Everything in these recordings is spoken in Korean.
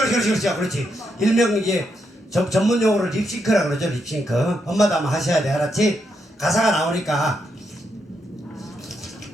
그렇지 그렇지 그렇지. 일명 이제 전- 전문 용어로 립싱크라 그러죠 립싱크. 엄마도 한번 하셔야 돼. 알았지? 가사가 나오니까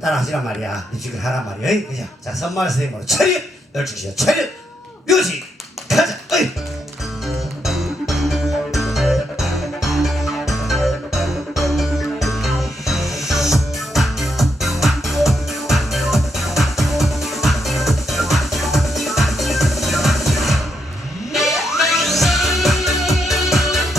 따라 하시란 말이야. 립싱크 하란 말이야? 그죠? 자 선말 선생님으로 차렷 열중시켜 차렷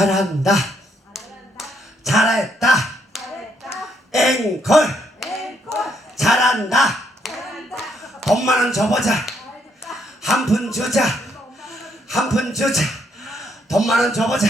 잘한다. 잘했다. 앵콜. 잘한다. 돈 많은 줘보자. 한 푼 주자. 한 푼 주자. 돈 많은 줘보자.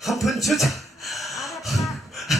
한 푼 주자.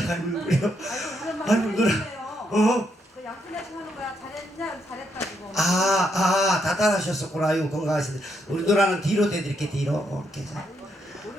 아이고 그래요 아이고. 누나. 어? 그. 아, 아, 다 따라하셨었구나. 아유, 건강하시네. 우리 누나는 뒤로 대드릴게, 뒤로. 어, 이렇게.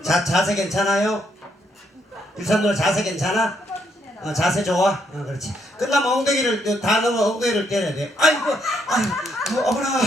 자, 자세 괜찮아요? 일산 누나 자세 괜찮아? 어, 자세 좋아? 어, 그렇지. 끝나면 엉덩이를, 다 넘어 엉덩이를 때려야 돼. 아이고, 아이고, 어머나.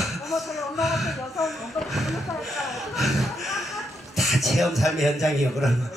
다 체험 삶의 현장이요, 그럼.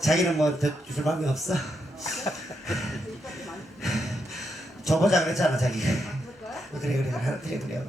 자기는 뭐, 더 주실 마음이 없어? 줘보자 그랬잖아, 자기. 그래 그래 그래 그래 그래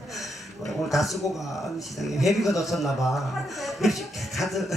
오늘 다 쓰고 가 시장에 회비가 없었나 봐. 카드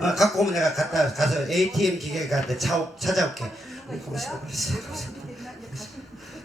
어, 갖고 오면 내가 갖다 가서 ATM 기계 가서 차, 찾아올게. 고맙습니다 고맙습니다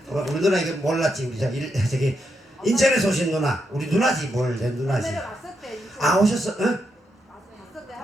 어, 우리 누나 이거 몰랐지 우리 저 일, 저기 인천에서 오신 누나 우리 누나지 뭘 내 누나지. 왔을 때 인천. 아 오셨어? 응?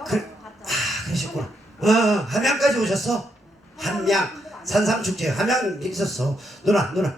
봤잖아. 아 그러셨구나. 어 함양까지 오셨어? 함양. 산삼축제 함양 있었어. 누나 누나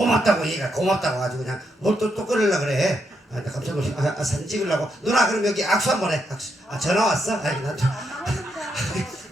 고맙다고 얘가 고맙다고 가지고 그냥 뭘또 또 끓으려 그래. 아, 나 깜짝 놀랐어 아, 아, 사진 찍으려고. 누나 그럼 여기 악수 한번 해. 악수. 아 전화 왔어? 아니 난 좀-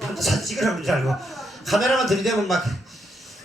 난또 사진 찍으라고 줄 알고. 카메라만 들이대면 막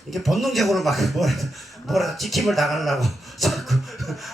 이렇게 본능적으로 막 뭐라도 뭐라도 찍힘을 당하려고 자꾸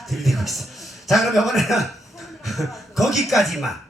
들이대고 있어. 자 그럼 이번에는 거기까지만.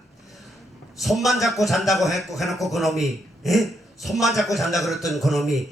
손만 잡고 잔다고 했고 해놓고 그놈이 예? 손만 잡고 잔다 그랬던 그놈이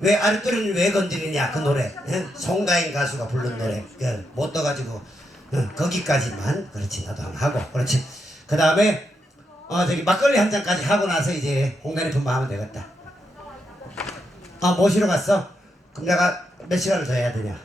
왜 아랫도리는 왜 건드리냐 그 노래. 예? 송가인 가수가 부른 노래. 그, 못 떠가지고 어, 거기까지만 그렇지 나도 한번 하고. 그렇지. 그 다음에 어 저기 막걸리 한 잔까지 하고 나서 이제 홍단이 분마하면 되겠다. 아 모시러 갔어? 그럼 내가 몇 시간을 더 해야 되냐?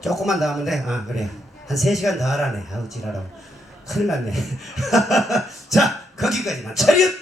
조금만 더 하면 돼? 아 그래. 한 3시간 더 하라네. 아우 지랄하고. 큰일 났네. 자 거기까지만. 차렷!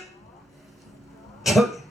겨...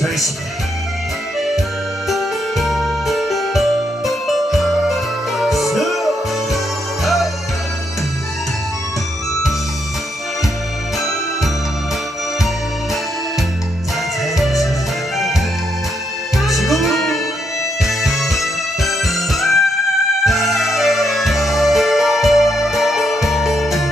白石で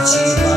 거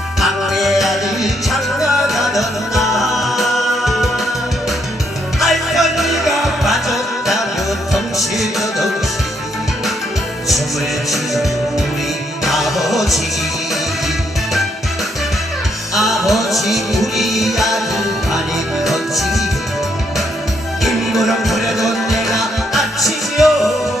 인물은 그래도 내가 낫지요.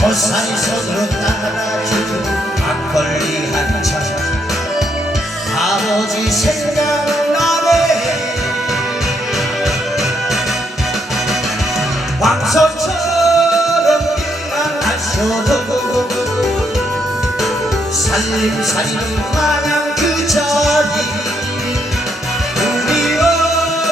고사리 손으로 따라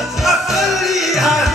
따라주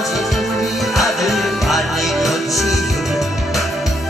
아버지 우리 아들 많이 걷지요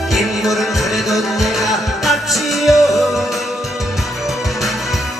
인물은 그래도 내가 낫지요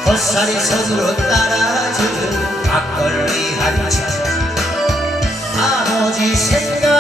헛살이 손으로 따라주는 막걸리 한잔 아버지 생각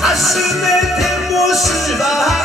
가슴에 대 못을 박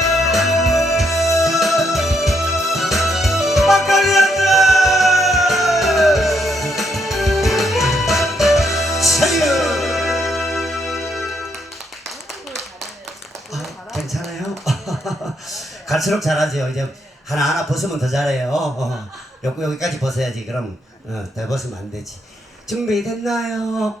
갈수록 잘하죠. 이제 하나 하나 벗으면 더 잘해요. 어, 여기 여기까지 벗어야지. 그럼 어, 더 벗으면 안 되지. 준비됐나요?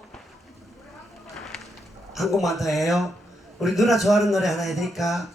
한 곡만 더 해요. 우리 누나 좋아하는 노래 하나 해드릴까?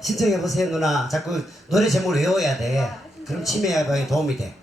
신청해 보세요, 누나. 자꾸 노래 제목을 외워야 돼. 그럼 치매 예방에 도움이 돼.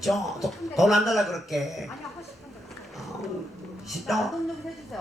좀돈안 달라 그럴게. 어, 싫어?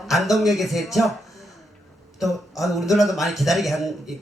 안동역에서 했죠? 또 아, 우리 누나도 많이 기다리게 한 이-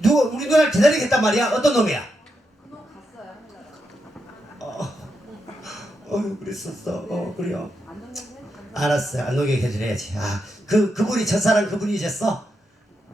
누가 우리 누나를 기다리게 했단 말이야? 어떤 놈이야? 어, 어 그랬었어. 어 그래요. 안동역 해주세요. 알았어. 안동역 해주래야지. 아, 그 그분이 첫사랑 그분이셨어?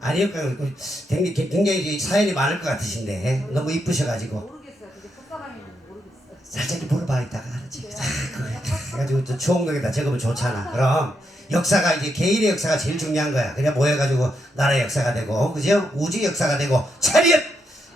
아니요, 그 굉장히, 굉장히 사연이 많을 것 같으신데 너무 이쁘셔가지고 모르겠어요. 그게 첫사랑인지 모르겠어요. 살짝 물어봐 이따가 알았지. 자, 그, 그래가지고 저 추억록에다 적으면 좋잖아. 그럼 역사가 이제 개인의 역사가 제일 중요한 거야. 그냥 모여가지고 나라의 역사가 되고, 그죠? 우주 역사가 되고, 차렷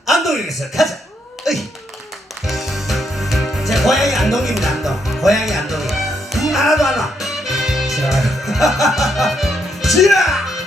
안동역에서 가자. 어이. 제 고향이 안동입니다. 안동. 고향이 안동이. 음 하나도 안 와. 자, 지라. 지라.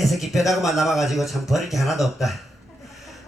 애석이 뼈다구만 남아가지고 참 버릴 게 하나도 없다.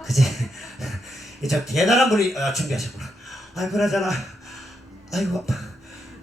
그지? 저 대단한 분이 어, 준비하셨구나. 아이 그러잖아. 아이고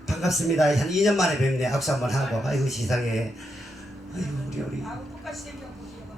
반갑습니다. 한 2년 만에 뵙네. 악수 한번 하고. 아이고 세상에. 아이고 우리 우리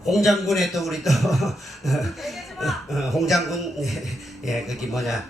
홍장군의 또 우리 또 어, 홍장군 예 거기 뭐냐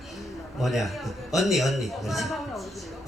뭐냐 언니 언니 그렇지.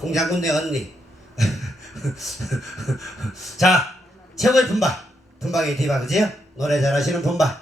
홍장군 내 언니. 자 최고의 분바 분방의 디바 그지요? 노래 잘하시는 분바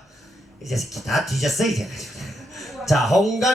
이제 다 뒤졌어 이제 자 홍강